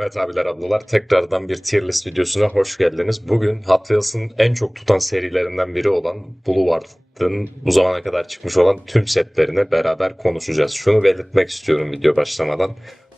Evet abiler ablalar tekrardan bir tier list videosuna hoş geldiniz. Bugün Hot Wheels'ın en çok tutan serilerinden biri olan Boulevard'ın bu zamana kadar çıkmış olan tüm setlerini beraber konuşacağız. Şunu belirtmek istiyorum video başlamadan.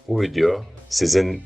Bu video sizin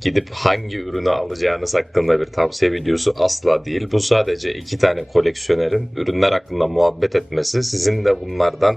gidip hangi ürünü alacağınız hakkında bir tavsiye videosu asla değil. Bu sadece iki tane koleksiyonerin ürünler hakkında muhabbet etmesi. Sizin de bunlardan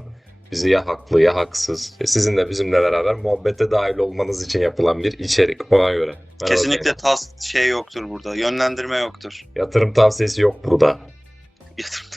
bizi ya haklı ya haksız. e, Sizin de bizimle beraber muhabbete dahil olmanız için yapılan bir içerik ona göre. Merhaba Kesinlikle tas şey yoktur burada. Yönlendirme yoktur. Yatırım tavsiyesi yok burada. Yatırım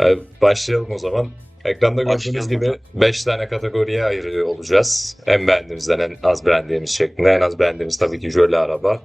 Ee, Başlayalım o zaman. Ekranda gördüğünüz gibi hocam. 5 tane kategoriye ayırıyor olacağız. En beğendiğimizden en az beğendiğimiz şeklinde. En az beğendiğimiz tabii ki jöle araba.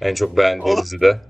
En çok beğendiğimizi de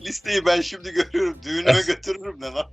Listeyi ben şimdi görüyorum. Düğünüme götürürüm ne lan?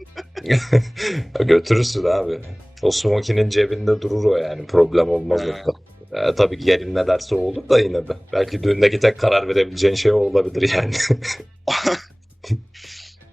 götürürsün abi. O smokinin cebinde durur o yani. Problem olmaz orada. Ee, tabii ki gelin ne derse o olur da yine de. Belki düğündeki tek karar verebileceğin şey o olabilir yani.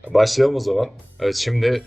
Başlayalım o zaman. Evet şimdi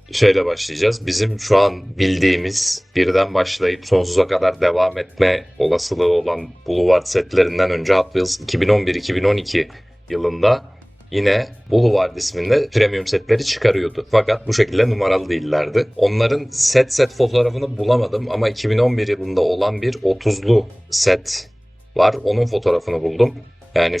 şeyle başlayacağız. Bizim şu an bildiğimiz birden başlayıp sonsuza kadar devam etme olasılığı olan Boulevard setlerinden önce Hot Wheels 2011-2012 yılında yine Boulevard isminde premium setleri çıkarıyordu. Fakat bu şekilde numaralı değillerdi. Onların set set fotoğrafını bulamadım ama 2011 yılında olan bir 30'lu set var. Onun fotoğrafını buldum. Yani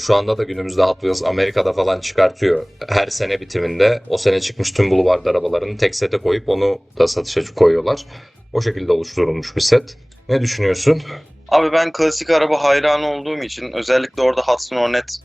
şu anda da günümüzde Hot Wheels Amerika'da falan çıkartıyor. Her sene bitiminde o sene çıkmış tüm Boulevard arabalarını tek sete koyup onu da satışa koyuyorlar. O şekilde oluşturulmuş bir set. Ne düşünüyorsun? Abi ben klasik araba hayranı olduğum için özellikle orada Hudson Hornet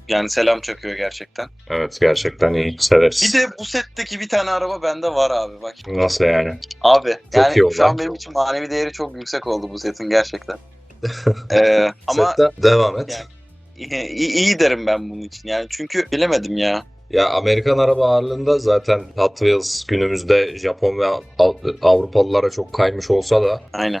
yani selam çakıyor gerçekten. Evet gerçekten iyi severiz. Bir de bu setteki bir tane araba bende var abi bak. Nasıl yani? Abi Çok yani iyi oldu. şu an benim için manevi değeri çok yüksek oldu bu setin gerçekten. Ee, ama Sette devam et. Yani- iyi, iyi derim ben bunun için yani çünkü bilemedim ya. Ya Amerikan araba ağırlığında zaten Hot Wheels günümüzde Japon ve Av- Avrupalılara çok kaymış olsa da Aynen.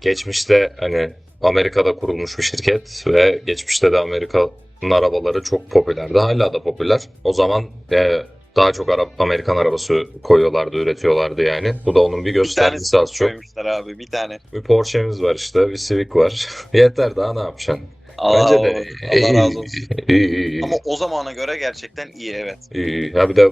geçmişte hani Amerika'da kurulmuş bir şirket ve geçmişte de Amerika'nın arabaları çok popülerdi. Hala da popüler. O zaman e, daha çok Arap, Amerikan arabası koyuyorlardı, üretiyorlardı yani. Bu da onun bir Bir göstergesi tane az çok. koymuşlar abi bir tane. Bir Porsche'miz var işte, bir Civic var. Yeter daha ne yapacaksın? Allah, Bence de Allah iyi, razı olsun. iyi, iyi, iyi. Ama o zamana göre gerçekten iyi evet. İyi. Ya bir de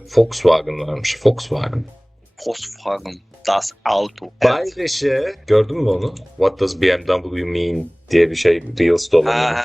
Volkswagen varmış. Volkswagen. Volkswagen Das Auto. Evet. Gördün mü onu? What does BMW mean diye bir şey Reels'ta olan.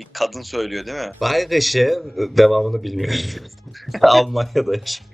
Bir kadın söylüyor değil mi? Bayerische devamını bilmiyorum. Almanya'da yaşıyor.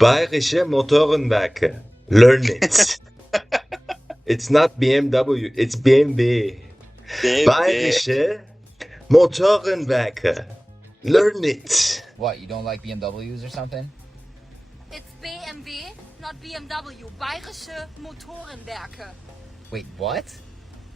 Bayerische Motorenwerke. Learn it. It's not BMW, it's BMW. B, B. Bayerische Motorenwerke. Learn it. What, you don't like BMWs or something? It's BMW, not BMW. Bayerische Motorenwerke. Wait, what?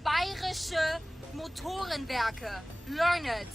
Bayerische Motorenwerke. Learn it.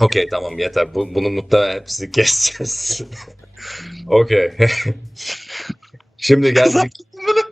Okey tamam yeter. Bu, bunu muhtemelen hepsini keseceğiz. Okey. Şimdi geldik. Koyayım.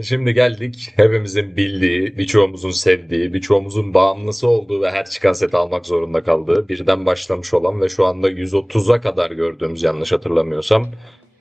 Şimdi geldik hepimizin bildiği, birçoğumuzun sevdiği, birçoğumuzun bağımlısı olduğu ve her çıkan seti almak zorunda kaldığı birden başlamış olan ve şu anda 130'a kadar gördüğümüz yanlış hatırlamıyorsam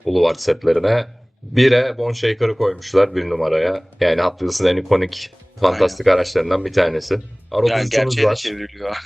Boulevard setlerine bire Bone Shaker'ı koymuşlar bir numaraya. Yani Hot Wheels'ın en ikonik fantastik araçlarından bir tanesi. Yani R33'ümüz gerçeğe de var. çevriliyor.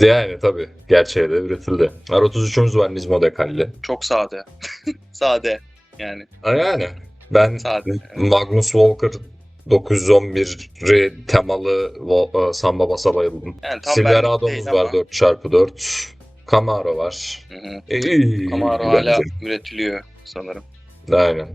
Yani tabii gerçeğe de üretildi. R33'ümüz var Nismo dekalli. Çok sade. sade. Yani Yani ben sade. Magnus Walker 911'i temalı e, Samba Bass'a bayıldım. Yani Silverado'muz var değil 4x4. Camaro var. Hı hı. İyi, Camaro hala üretiliyor sanırım. Aynen.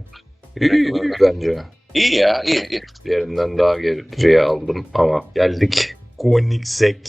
İyi Ne kadar? bence. İyi ya iyi iyi. Diğerinden daha geriye aldım ama geldik. Koenigsegg.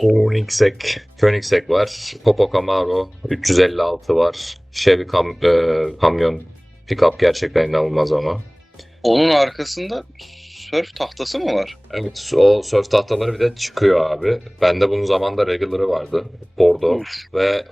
Koenigsegg. Koenigsegg var. Popo Camaro 356 var. Chevy kam e, kamyon pickup gerçekten inanılmaz ama. Onun arkasında sörf tahtası mı var? Evet o surf tahtaları bir de çıkıyor abi. Bende bunun zamanında regular'ı vardı. Bordo. Uf. Ve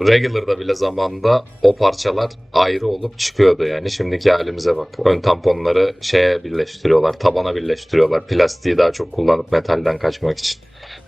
regular'da bile zamanda o parçalar ayrı olup çıkıyordu yani. Şimdiki halimize bak. Ön tamponları şeye birleştiriyorlar. Tabana birleştiriyorlar. Plastiği daha çok kullanıp metalden kaçmak için.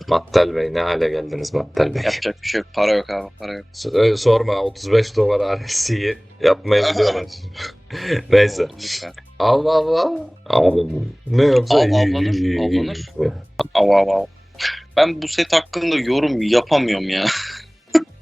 Mattel Bey ne hale geldiniz Mattel Bey. Yapacak bir şey yok. Para yok abi. Para yok. S- Sorma 35 dolar RSC'yi yapmayı biliyorlar. Neyse. Oldu, lütfen. Al al al. Al. Ne yoksa iyi, avlanır, avlanır. Av av av. Ben bu set hakkında yorum yapamıyorum ya.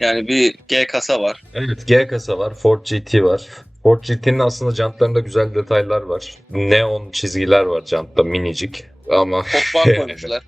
Yani bir G kasa var. Evet G kasa var. Ford GT var. Ford GT'nin aslında jantlarında güzel detaylar var. Neon çizgiler var jantta minicik. Ama Toplar koymuşlar.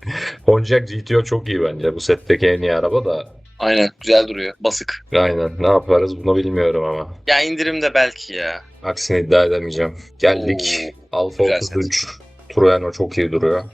Pontiac GTO çok iyi bence. Bu setteki en iyi araba da. Aynen güzel duruyor. Basık. Aynen ne yaparız bunu bilmiyorum ama. Ya indirimde belki ya. Aksini iddia edemeyeceğim. Geldik. Alfa güzel 33. Turano çok iyi duruyor.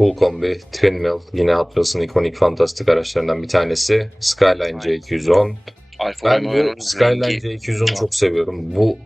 Cool Kombi, Twin Mill yine Hot Wheels'ın ikonik fantastik araçlarından bir tanesi. Skyline Aynen. C210. Alfa Ben bu Skyline rengi- C210'u çok seviyorum. Bu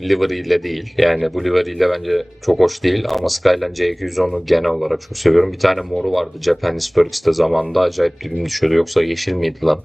livery ile değil. Yani bu livery ile bence çok hoş değil ama Skyline C210'u genel olarak çok seviyorum. Bir tane moru vardı Japan Historics'te zamanında. Acayip dibim düşüyordu. Yoksa yeşil miydi lan?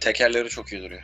Tekerleri çok iyi duruyor.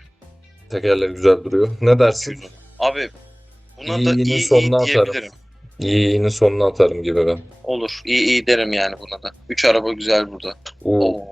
Tekerleri güzel duruyor. Ne dersin? 210. Abi buna da İyinin iyi iyi sonuna atarım. Diyebilirim. İyinin sonuna atarım gibi ben. Olur. İyi iyi derim yani buna da. 3 araba güzel burada. Oo. Oo.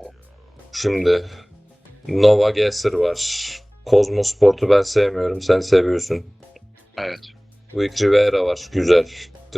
Şimdi Nova Gesser var. Cosmo Sport'u ben sevmiyorum. Sen seviyorsun. Evet. Buick Rivera var. Güzel.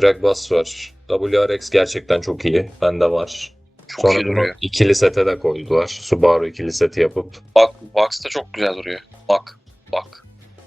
Drag Bus var. WRX gerçekten çok iyi. Bende var. Çok Sonra iyi bunu duruyor. ikili sete de koydular. Subaru ikili seti yapıp. Bak, Box da çok güzel duruyor. Bak. Bak.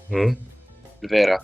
Hı? Rivera.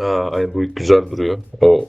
Aa, ay Buick güzel duruyor. O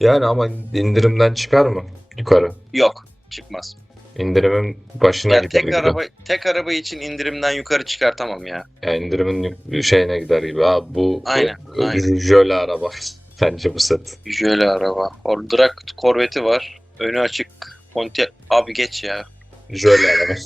yani ama indirimden çıkar mı? Yukarı. Yok. Çıkmaz. İndirimin başına Ya gider tek gibi. araba tek araba için indirimden yukarı çıkartamam ya. Yani indirimin şeyine gider gibi. Aa, bu Aynen, e, aynen. jöle araba. Bence bu set. Jöle araba. Or Drag Corvette'i var. Önü açık. Pontiac. Abi geç ya. Jöle araba.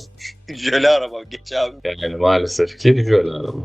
Jöle araba geç abi. Yani maalesef ki jöle araba.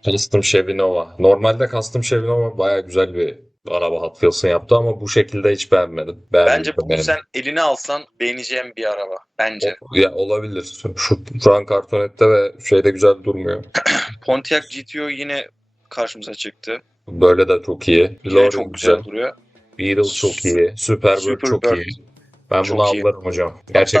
Custom Chevy Nova. Normalde Custom Chevy Nova baya güzel bir araba Hot Wheels'ın yaptı ama bu şekilde hiç beğenmedim. Beğenmedim Bence bunu yani. sen eline alsan beğeneceğin bir araba. Bence. Ya olabilir. Şu, şu an kartonette ve şeyde güzel durmuyor. Pontiac GTO yine karşımıza çıktı. Böyle de çok iyi. Yine çok güzel. güzel duruyor. Beetle çok iyi. Superbird çok Superbird iyi. Ben çok bunu iyi. alırım hocam. Gerçekten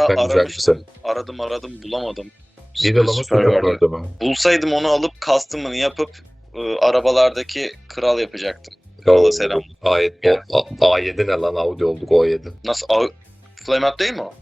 Hatta güzel bir aramıştım, Aradım aradım bulamadım. Mı Superbird'ü. Superbird'ı mı? Bulsaydım onu alıp custom'ını yapıp e, arabalardaki kral yapacaktım. Oo, Krala selam. A7, Yani. o- A- A7 ne lan Audi olduk O7. Nasıl? A- Flame Out değil mi o?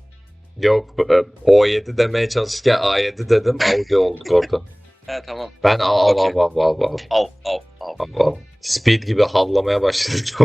Yok e, O7 demeye çalışırken A7 dedim Audi olduk orada. He tamam. Ben al al Okey. al al al al Al al al. al al. Speed gibi havlamaya başladık.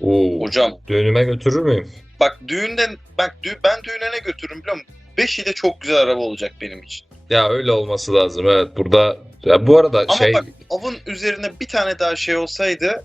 Oo, Hocam düğünüme götürür müyüm? bak düğünden bak dü- ben düğüne ne götürürüm biliyor musun? Beşi de çok güzel araba olacak benim için. Ya öyle olması lazım evet burada. Ya bu arada Ama şey bak avın üzerine bir tane daha şey olsaydı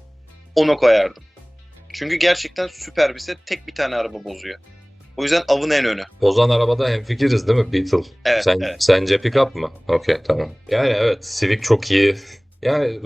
onu koyardım. Çünkü gerçekten süper bir set. Tek bir tane araba bozuyor. O yüzden avın en önü. Bozan arabada hemfikiriz değil mi Beetle? Evet, Sen, evet. Sence pick-up mı? Okey tamam. Yani evet Civic çok iyi. Yani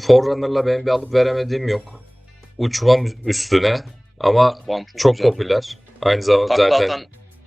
Forerunner'la benim bir alıp veremediğim yok. Uçmam üstüne ama Van çok güzel. popüler. Aynı zamanda Takla zaten atan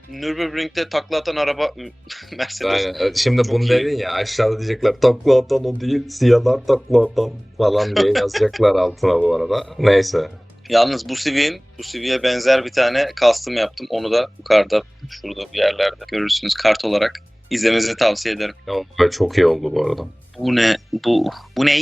Nürburgring'de takla atan araba Mercedes. Aynen. Şimdi Çok bunu iyi. dedin ya aşağıda diyecekler takla atan o değil siyahlar takla atan falan diye yazacaklar altına bu arada. Neyse. Yalnız bu Civic'in bu Civic'e benzer bir tane custom yaptım. Onu da yukarıda şurada bir yerlerde görürsünüz kart olarak. İzlemenizi tavsiye ederim. Böyle çok iyi oldu bu arada. Bu ne? Bu bu ne?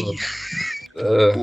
Ee,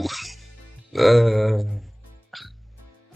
ee,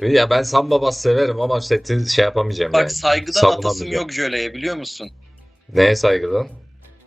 ya ben Samba Bass severim ama seti şey yapamayacağım Bak yani. saygıdan atasım yok jöleye biliyor musun? Neye saygıdan?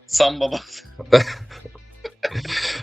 Samba bas.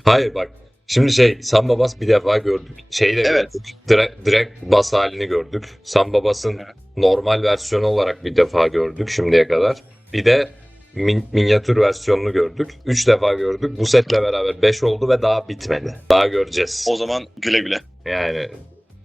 Hayır bak. Şimdi şey Samba Bass bir defa gördük. Şeyi de Evet. gördük. Direkt, direkt bas halini gördük. Samba Bass'ın Evet. normal versiyonu olarak bir defa gördük şimdiye kadar. Bir de min- minyatür versiyonunu gördük. Üç defa gördük. Bu setle beraber beş oldu ve daha bitmedi. Daha göreceğiz. O zaman güle güle. Yani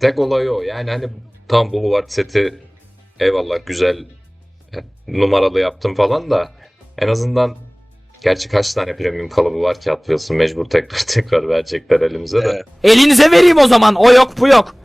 tek olay o. Yani hani tam Boulevard seti eyvallah güzel e, numaralı yaptım falan da en azından gerçi kaç tane premium kalıbı var ki Wheels'ın mecbur tekrar tekrar verecekler elimize de. Evet. Elinize vereyim o zaman. O yok bu yok.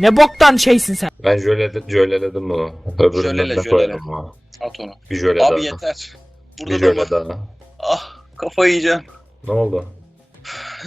Ne boktan şeysin sen. Ben jölele, jöleledim bunu. Öbüründen Jölele, de jölele. koyarım ha. At onu. Bir jöle daha. Abi yeter. Bir Burada jöle durma. daha. Ah kafayı yiyeceğim. Ne oldu?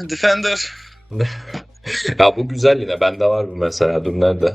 Defender. Ya bu güzel yine. Bende var bu mesela. Dur nerede?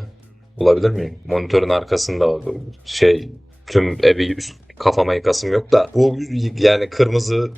Bulabilir miyim? Monitörün arkasında var. Şey tüm evi üst, kafama yıkasım yok da bu yani kırmızı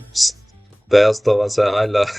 beyaz tavan sen hala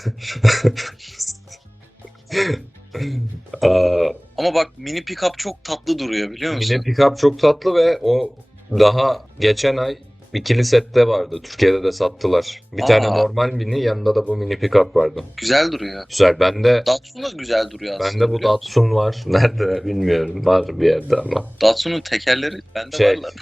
Aa, Ama bak mini pick-up çok tatlı duruyor biliyor musun? Mini pickup çok tatlı ve o daha geçen ay ikili sette vardı. Türkiye'de de sattılar. Bir Aa. tane normal mini yanında da bu mini pickup vardı. Güzel duruyor. Güzel. Bende Datsun da güzel duruyor aslında. bende bu biliyor musun? Datsun var. Nerede bilmiyorum. Var bir yerde ama. Datsun'un tekerleri bende Şey, varlar.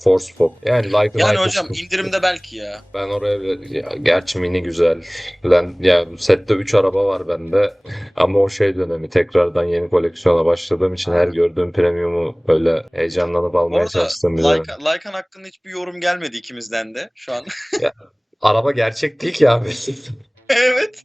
Force Pop. Yani like Yani like hocam olsun. indirimde belki ya. Ben oraya ya, gerçi mini güzel. Lan ya sette 3 araba var bende. Ama o şey dönemi tekrardan yeni koleksiyona başladığım için her gördüğüm premiumu böyle heyecanlanıp almaya arada çalıştığım bir dönem. Lycan, Lycan hakkında hiçbir yorum gelmedi ikimizden de şu an. Araba gerçek değil ki abi. evet.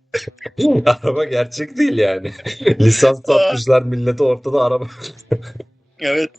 Araba gerçek değil yani. Lisans satmışlar millete ortada araba. Evet.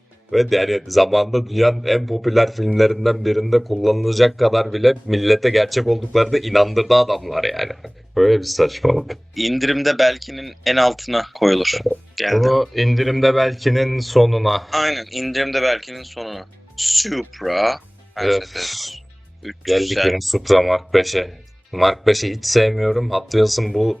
Ve yani zamanda dünyanın en popüler filmlerinden birinde kullanılacak kadar bile millete gerçek olduklarını inandırdı adamlar yani. Böyle bir saçmalık. İndirimde belkinin en altına koyulur. Geldi. Bunu indirimde belkinin sonuna. Aynen indirimde belkinin sonuna. Supra. Mercedes. Öf, Geldik 300 yine Supra Mark 5'e. Mark 5'i hiç sevmiyorum. Hot Wheels'ın bu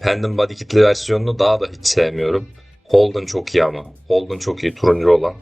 Pendant Body Kit'li versiyonunu daha da hiç sevmiyorum. Holden çok iyi ama. Holden çok iyi turuncu olan.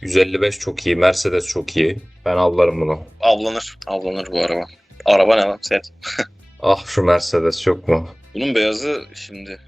155 çok iyi. Mercedes çok iyi. Ben avlarım bunu. Avlanır. Avlanır bu araba. Araba ne lan? Set. Ah şu Mercedes yok mu? Bunun beyazı şimdi.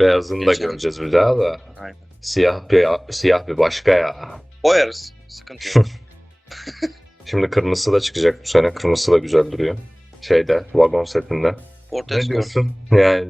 Beyazını da Geçelim. göreceğiz bir daha da. Aynen. Siyah bir, siyah bir başka ya. Boyarız. Sıkıntı yok. Şimdi kırmızısı da çıkacak bu sene. Kırmızısı da güzel duruyor. Şeyde, vagon setinde. Ford Ne diyorsun? Yani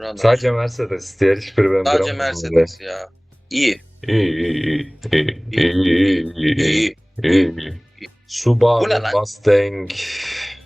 Runner. sadece Mercedes. Diğer hiçbiri benim Sadece. Mercedes ya. İyi. İyi iyi iyi iyi iyi iyi iyi İyi. iyi. Subaru Bu ne lan? Mustang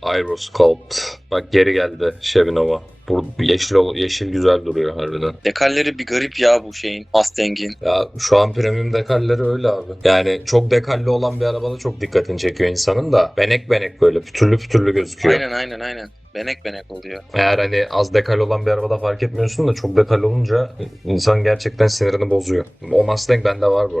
Aerosculpt. Bak geri geldi Chevy Nova. Bu yeşil ol- yeşil güzel duruyor harbiden. Dekalleri bir garip ya bu şeyin. Mustang'in. Ya şu an premium dekalleri öyle abi. Yani çok dekalli olan bir arabada çok dikkatini çekiyor insanın da. Benek benek böyle pütürlü pütürlü gözüküyor. Aynen aynen aynen. Benek benek oluyor. Eğer hani az dekal olan bir arabada fark etmiyorsun da çok dekal olunca insan gerçekten sinirini bozuyor. O Mustang bende var bu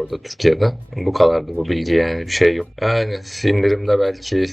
arada Türkiye'de. Bu kadardı bu bilgi yani bir şey yok. Yani indirimde belki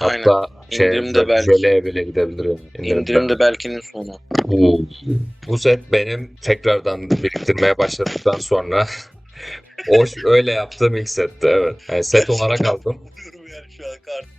Aynen. hatta şey, İndirimde belki. jöleye bile gidebilirim. İndirimde. İndirimde belkinin sonu. Bu, bu set benim tekrardan biriktirmeye başladıktan sonra o öyle yaptığım ilk setti evet. Yani set olarak aldım. yani.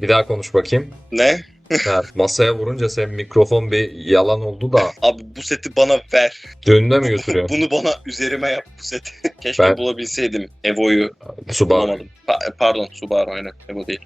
Bir daha konuş bakayım. Ne? Ha, masaya vurunca senin mikrofon bir yalan oldu da Abi bu seti bana ver. düğünde mi götürüyorsun? Bunu bana üzerime yap bu seti. Keşke Ben- bulabilseydim. Evo'yu Subaru. bulamadım. Pa- pardon Subaru aynen. Evo değil.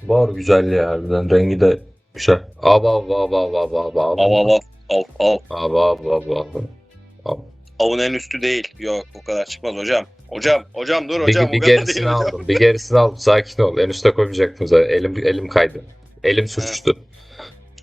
Subaru güzel ya harbiden. Rengi de güzel. Ava ava ava ava ava ava Av av av. Av av. ava ava ava ava. Avın en üstü değil. Yok o kadar çıkmaz hocam. Hocam, hocam dur Bir, hocam. bir o kadar değil gerisini hocam. aldım. Bir gerisini aldım. Sakin ol. En üste koymayacaktım zaten. Elim, elim kaydı. Elim sürçtü.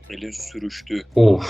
Elin sürüştü. Uf.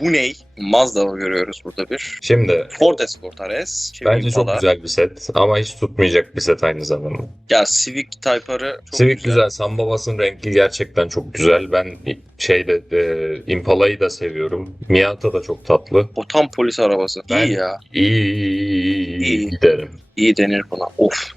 Bu ney? Mazda görüyoruz burada bir. Şimdi Ford Escort RS. Chevy bence çok Impala. güzel bir set ama hiç tutmayacak bir set aynı zamanda. Ya Civic Type R'ı çok Civic güzel. güzel. Sambabas'ın rengi gerçekten çok güzel. Ben şeyde e, Impala'yı da seviyorum. Miata da çok tatlı. O tam polis arabası. Ben- İyi ya. İyi, iyi, iyi, iyi, İyi. iyi derim. İyi denir buna. Of.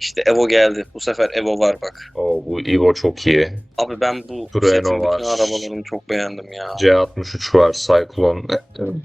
İşte Evo geldi. Bu sefer Evo var bak. O, bu Evo çok iyi. Abi ben bu Turismo setin bütün var. arabalarını çok beğendim ya. C63 var, Cyclone,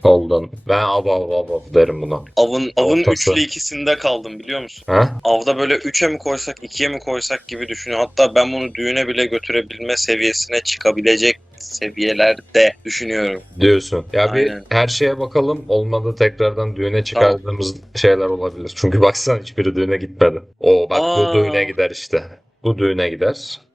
Holden. Ben av av av av derim buna. Avın, avın Ortası. üçlü ikisinde kaldım biliyor musun? Ha? Avda böyle 3'e mi koysak 2'ye mi koysak gibi düşünüyorum. Hatta ben bunu düğüne bile götürebilme seviyesine çıkabilecek seviyelerde düşünüyorum. Diyorsun. Ya bir Aynen. her şeye bakalım. Olmadı tekrardan düğüne çıkardığımız şeyler olabilir. Çünkü baksana hiçbiri düğüne gitmedi. O bak Aa. bu düğüne gider işte. Bu düğüne gider.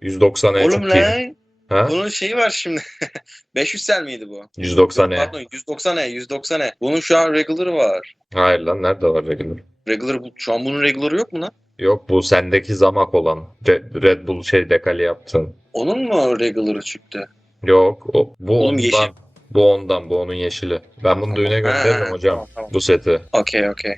190 E Oğlum çok iyi. Ha? bunun şeyi var şimdi. 500 sel miydi bu? 190 E. Pardon 190 E 190 E. Bunun şu an regular'ı var. Hayır lan nerede var regular? Regular bu. Şu an bunun regular'ı yok mu lan? Yok bu sendeki zamak olan. Red, Red Bull şey dekali yaptın. Onun mu regular'ı çıktı? Yok o, bu Oğlum ondan. yeşil. Bu ondan. Bu onun yeşili. Ben bunu düğüne gönderirim Ha, hocam. Tamam, tamam. Bu seti. Okey okey.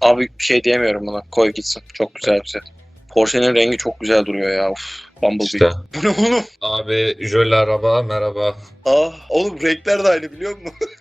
Abi bir şey diyemiyorum buna. Koy gitsin. Çok güzel bir set. Porsche'nin rengi çok güzel duruyor ya. Uf, Bumblebee. İşte. Bu ne oğlum? Abi jöle araba merhaba. Ah, oğlum renkler de aynı biliyor musun?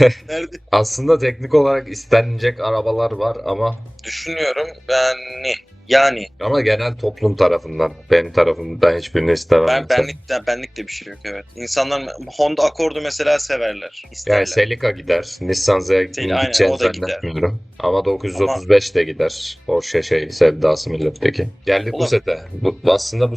Nerede? Aslında teknik olarak istenecek arabalar var ama Düşünüyorum yani yani ama genel toplum tarafından benim tarafımdan hiçbirini istemem. ben mesela. benlik de benlik de bir şey yok evet. İnsanlar Honda Accord'u mesela severler. isterler. Yani Celica gider. Nissan Z aynen, gideceğini o da gider. zannetmiyorum. Ama 935 de gider. Porsche şey sevdası milletteki. Geldik bu Olabilir. sete. Bu, aslında bu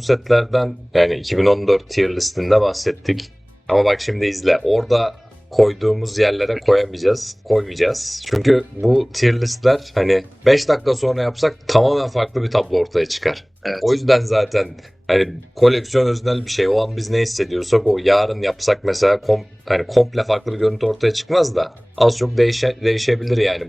setlerden yani 2014 tier listinde bahsettik. Ama bak şimdi izle. Orada koyduğumuz yerlere koyamayacağız. Koymayacağız. Çünkü bu tier listler hani 5 dakika sonra yapsak tamamen farklı bir tablo ortaya çıkar. Evet. O yüzden zaten hani koleksiyon öznel bir şey. O an biz ne hissediyorsak o yarın yapsak mesela kom hani komple farklı bir görüntü ortaya çıkmaz da az çok değişe değişebilir yani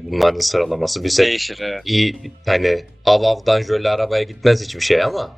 bunların sıralaması. Bir Değişir evet. iyi hani Avav'dan jöle arabaya gitmez hiçbir şey ama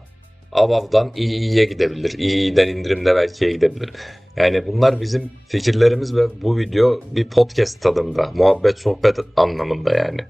Avav'dan iyi iyiye gidebilir. İyi iyiden indirimde belki iyiye gidebilir. Yani bunlar bizim fikirlerimiz ve bu video bir podcast tadında, muhabbet sohbet anlamında yani.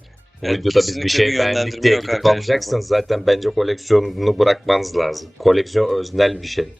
Bu Evet, videoda biz bir şey bir beğendik diye gidip alacaksınız zaten bence koleksiyonunu bırakmanız lazım. Koleksiyon öznel bir şey.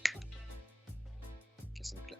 Kesinlikle.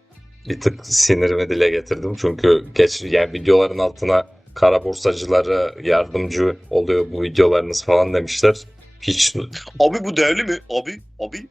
Bir tık sinirimi dile getirdim çünkü geç yani videoların altına kara borsacıları yardımcı oluyor bu videolarınız falan demişler. Hiç Abi bu değerli mi? Abi abi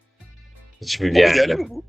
hiçbir abi yani değerli mi bu?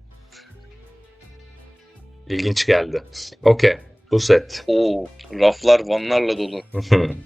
İlginç geldi. Okey. Bu set. Oo raflar vanlarla dolu.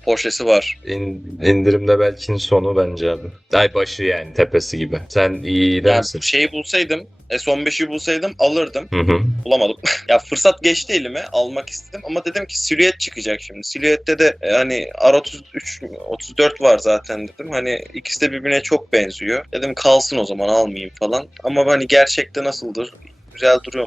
Porsche'si var. İn, indirimde belki sonu bence abi. Ay başı yani tepesi gibi. Sen iyi Yani dersin. şeyi bulsaydım S15'i bulsaydım alırdım. Hı hı. Bulamadım. ya fırsat geçti elime. Almak istedim ama dedim ki silüet çıkacak şimdi. Silüette de e, hani R33 34 var zaten dedim. Hani ikisi de birbirine çok benziyor. Dedim kalsın o zaman almayayım falan. Ama hani gerçekte nasıldır? Güzel duruyor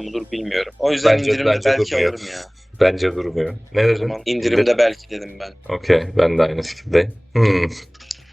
mudur bilmiyorum. O yüzden Bence- indirimde bence belki durmuyor. alırım ya. Bence durmuyor. Ne dedin? zaman indirimde belki dedim ben. Okey. Ben de aynı fikirdeyim. Hmm.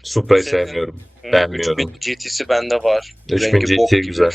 Supra'yı Senin- sevmiyorum. Hı, Beğenmiyorum. 3000 GT'si bende var. 3000 Rengi GT güzel.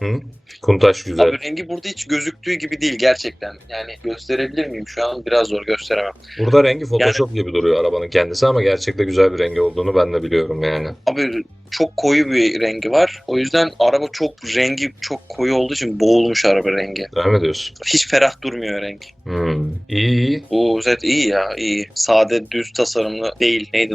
Hı? Kuntaş güzel. Abi rengi burada hiç gözüktüğü gibi değil gerçekten. Yani gösterebilir miyim şu an? Biraz zor gösteremem. Burada rengi Photoshop gibi duruyor arabanın kendisi ama gerçekte güzel bir rengi olduğunu ben de biliyorum yani. Abi çok koyu bir rengi var. O yüzden araba çok rengi çok koyu olduğu için boğulmuş araba rengi. Devam ediyorsun. Hiç ferah durmuyor renk. Hmm. İyi iyi. Bu set iyi ya iyi. Sade düz tasarımlı değil. Neydi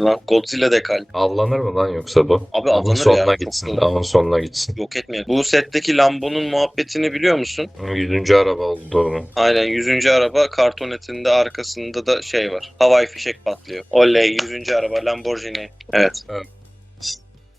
lan? Godzilla dekal. Avlanır mı lan yoksa bu? Abi Avın avlanır sonuna ya. Gitsin. Avın sonuna gitsin. Yok etmeyelim. Bu setteki Lambo'nun muhabbetini biliyor musun? Yüzüncü araba olduğunu. Aynen 100. araba kartonetinde arkasında da şey var. Havai fişek patlıyor. Oley 100. araba Lamborghini. Evet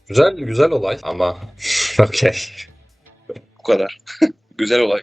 Güzel güzel olay ama okey. bu kadar. Güzel olay.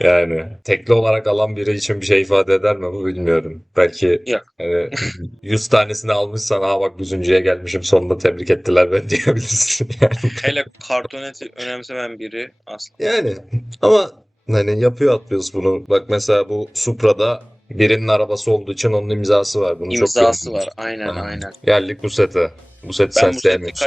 Yani tekli olarak alan biri için bir şey ifade eder mi bu bilmiyorum. Belki Yok. hani 100 tanesini almışsan aa bak 100.ye gelmişim sonunda tebrik ettiler ben diyebilirsin yani. Hele kartoneti önemsemen biri aslında. Yani ama hani yapıyor Atbios bunu. Bak mesela bu Supra'da birinin arabası olduğu için onun imzası var. Bunu çok İmzası görüyoruz. var. Aynen aynen. Geldik bu sete. Bu seti Ben sen bu sevmiyorsun.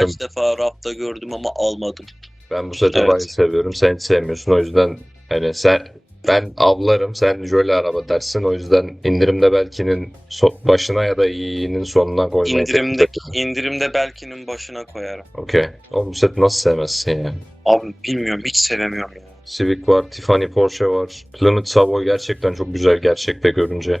kaç defa rafta gördüm ama almadım. Ben bu seti Evet. bayağı seviyorum. Sen hiç sevmiyorsun. O yüzden hani sen ben avlarım. Sen jöle araba dersin. O yüzden indirimde belkinin so- başına ya da iyinin sonuna koymayı İndirimde, indirimde belkinin başına koyarım. Okey. Oğlum bu seti nasıl sevmezsin ya? Abi bilmiyorum hiç sevemiyorum ya. Civic var, Tiffany Porsche var. Plymouth Savoy gerçekten çok güzel gerçekte görünce.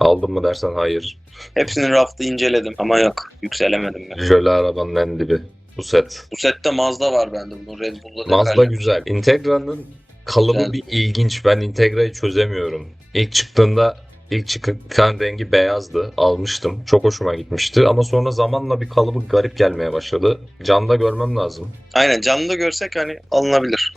Aldın mı dersen hayır. Hepsini rafta inceledim ama yok yükselemedim ben. Jöle arabanın en dibi. Bu set. Bu sette Mazda var bende bunu Red Bull'la Mazda güzel. Integra'nın kalıbı Güzel. bir ilginç. Ben Integra'yı çözemiyorum. İlk çıktığında ilk çıkan rengi beyazdı. Almıştım. Çok hoşuma gitmişti. Ama sonra zamanla bir kalıbı garip gelmeye başladı. Canda görmem lazım. Aynen canlı görsek hani alınabilir.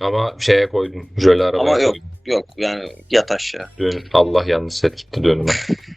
Ama şeye koydum. Jöle arabaya Ama yok. koydum. Yok yani yat aşağı. Dün Allah yanlış set gitti düğünüme.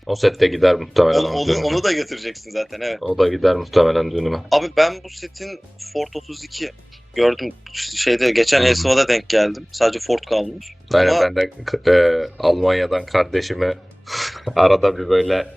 o sette gider muhtemelen. Onu, onu, onu da getireceksin zaten evet. O da gider muhtemelen düğünüme. Abi ben bu setin Ford 32 gördüm şeyde geçen. Esva'da denk geldim. Sadece Ford kalmış. Aynen Ama- ben de e, Almanya'dan kardeşime arada bir böyle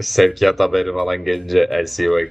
sevkiyat haberi falan gelince LCO'ya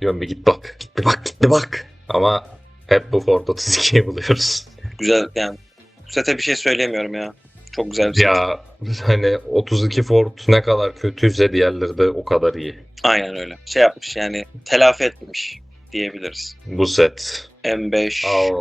diyorum bir git bak, git bir bak, git bir bak. Ama hep bu Ford 32'yi buluyoruz. Güzel yani. Bu sete bir şey söyleyemiyorum ya. Çok güzel bir set. Ya hani 32 Ford ne kadar kötüyse diğerleri de o kadar iyi. Aynen öyle. Şey yapmış yani telafi etmiş. Diyebiliriz. Bu set. M5, Al,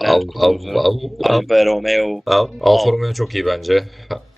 al, al, al, al, Alfa Romeo. al. Alfa Romeo çok iyi bence.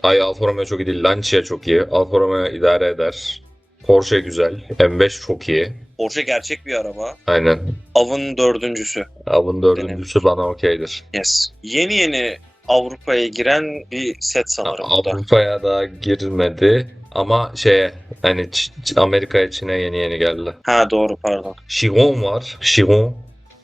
Ay Alfa Romeo çok iyi değil. Lancia çok iyi. Alfa Romeo idare eder. Porsche güzel. M5 çok iyi. Porsche gerçek bir araba. Aynen. Av'ın dördüncüsü. Avın dördüncüsü bana okeydir. Yes. Yeni yeni Avrupa'ya giren bir set sanırım. Avrupa'ya da girmedi ama şeye hani Amerika'ya Çin'e yeni yeni geldi. Ha doğru pardon. Chiron var. Chiron.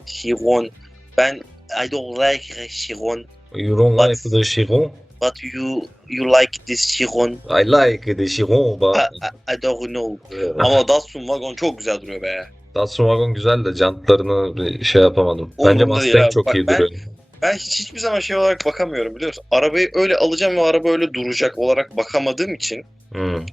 Chiron. Ben I don't like Chiron. You don't But- like the Chiron? But you you like this Chiron. I like the Chiron but I, I, I don't know. Ama Datsun Wagon çok güzel duruyor be. Datsun Wagon güzel de jantlarını şey yapamadım. Bence Umurumda değil Mustang abi. çok Bak iyi ben- duruyor. Ben hiç hiçbir zaman şey olarak bakamıyorum biliyor musun? Arabayı öyle alacağım ve araba öyle duracak olarak bakamadığım için Hmm.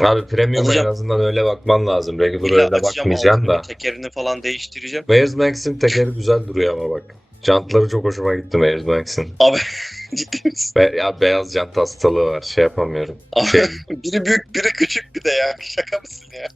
Abi premium en Alacağım. azından öyle bakman lazım. Regular öyle bakmayacaksın da. tekerini falan değiştireceğim. Mayor's Max'in tekeri güzel duruyor ama bak. Jantları çok hoşuma gitti Mayor's Max'in. Ciddi misin? Be- ya beyaz jant hastalığı var. Şey yapamıyorum. Abi, Şey, biri büyük biri küçük bir de ya. Şaka mısın ya?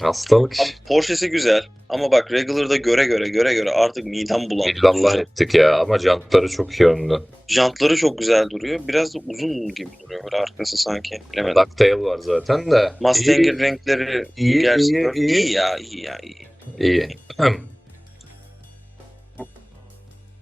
hastalık. Abi Porsche'si güzel ama bak Regular'da göre göre göre göre artık midem bulandı. İllallah ettik ya ama jantları çok iyi önde. Jantları çok güzel duruyor. Biraz da uzun gibi duruyor böyle arkası sanki. Bilemedim. Ducktail var zaten de. Mustang'in renkleri iyi, gerçekten iyi, iyi, iyi. ya iyi ya iyi. İyi. iyi.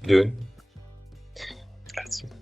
Düğün.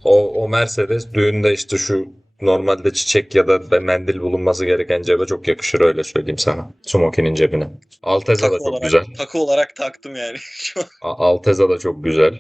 O, o Mercedes düğünde işte şu normalde çiçek ya da mendil bulunması gereken cebe çok yakışır öyle söyleyeyim sana. Smokin'in cebine. Alteza da Takı çok olarak, güzel. takı olarak taktım yani. Alteza da çok güzel.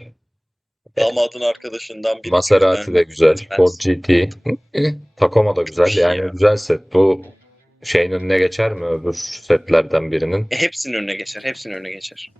damadın arkadaşından bir Maserati de güzel. Ford GT. Tacoma da güzel. İyi Yani ya. güzel set. Bu şeyin önüne geçer mi öbür setlerden birinin? E, hepsinin önüne geçer. Hepsinin önüne geçer.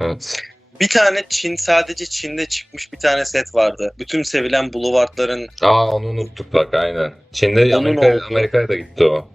Evet. Bir tane Çin sadece Çin'de çıkmış bir tane set vardı. Bütün sevilen buluvardların Aa onu unuttuk bak aynen. Çin'de Onun oldu. Amerika'ya da gitti o.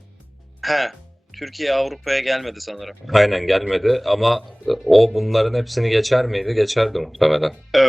he Türkiye Avrupa'ya gelmedi sanırım. Aynen gelmedi ama o bunların hepsini geçer miydi? Geçerdi muhtemelen. Ee,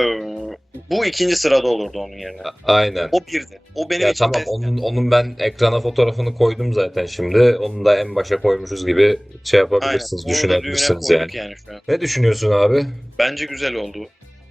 bu ikinci sırada olurdu onun yerine. Aynen. O birdi. O benim Ya için tamam onun onun ben ekrana fotoğrafını koydum zaten şimdi. Onu da en başa koymuşuz gibi şey yapabilirsiniz, Aynen. Düşünebilirsiniz yani. yani şu an. Ne düşünüyorsun abi? Bence güzel oldu.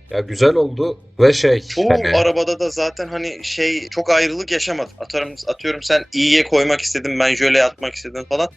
Ya güzel oldu ve şey Çoğu hani arabada da zaten hani şey çok ayrılık yaşamadı. Atıyorum, atıyorum sen iyiye koymak istedin ben jöle atmak istedim falan.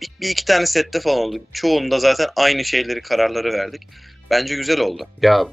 Bir, bir iki tane sette falan oldu. Çoğunda zaten aynı şeyleri kararları verdik. Bence güzel oldu. ya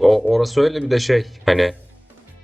o orası öyle bir de şey hani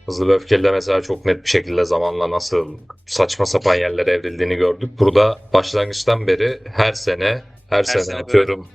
Hızlı ve Öfkeli'de mesela çok net bir şekilde zamanla nasıl saçma sapan yerlere evrildiğini gördük. Burada başlangıçtan beri her sene her, sene, sene böyle atıyorum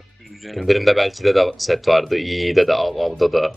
indirimde belki de, de set vardı. İyi'de de av, avda da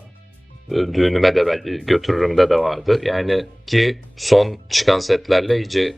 e, düğünüme de belki götürürümde de vardı. Yani ki son çıkan setlerle iyice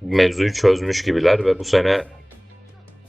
mevzuyu çözmüş gibiler ve bu sene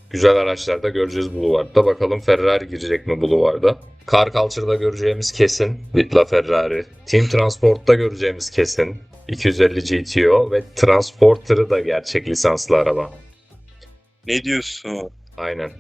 güzel araçlarda göreceğiz Boulevard'da. Bakalım Ferrari girecek mi Boulevard'a? Car Culture'da göreceğimiz kesin Vitla Ferrari. Team Transport'ta göreceğimiz kesin 250 GTO ve Transporter'ı da gerçek lisanslı araba. Ne diyorsun? Aynen.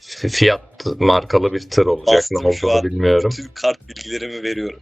Fiat markalı bir tır olacak. Bastım ne olduğunu bilmiyorum. Tüm kart bilgilerimi veriyorum.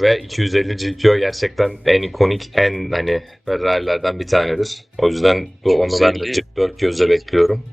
Ve 250 GTO gerçekten en ikonik, en hani Ferrari'lerden bir tanedir. O yüzden bu onu ben de 250 dört gözle bekliyorum.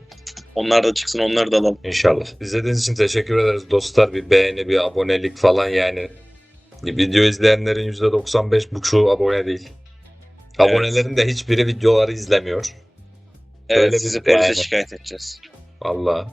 Onlar da çıksın onları da alalım. İnşallah. İzlediğiniz için teşekkür ederiz dostlar. Bir beğeni, bir abonelik falan yani. Video izleyenlerin %95,5'u abone değil. Evet. Abonelerin de hiçbiri videoları izlemiyor. Evet Öyle sizi polise şikayet edeceğiz. Vallahi.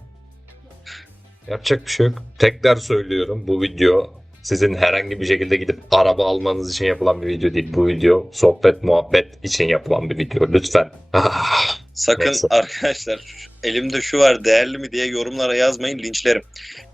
Yapacak bir şey yok. Tekrar söylüyorum bu video sizin herhangi bir şekilde gidip araba almanız için yapılan bir video değil. Bu video sohbet muhabbet için yapılan bir video. Lütfen. Ah, Sakın Neyse. arkadaşlar elimde şu var değerli mi diye yorumlara yazmayın linçlerim.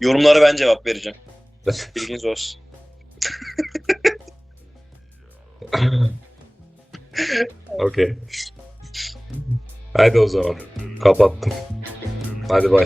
Yorumlara ben cevap vereceğim. Bilginiz olsun. Okey. Hadi o zaman. Kapattım. Hadi bye.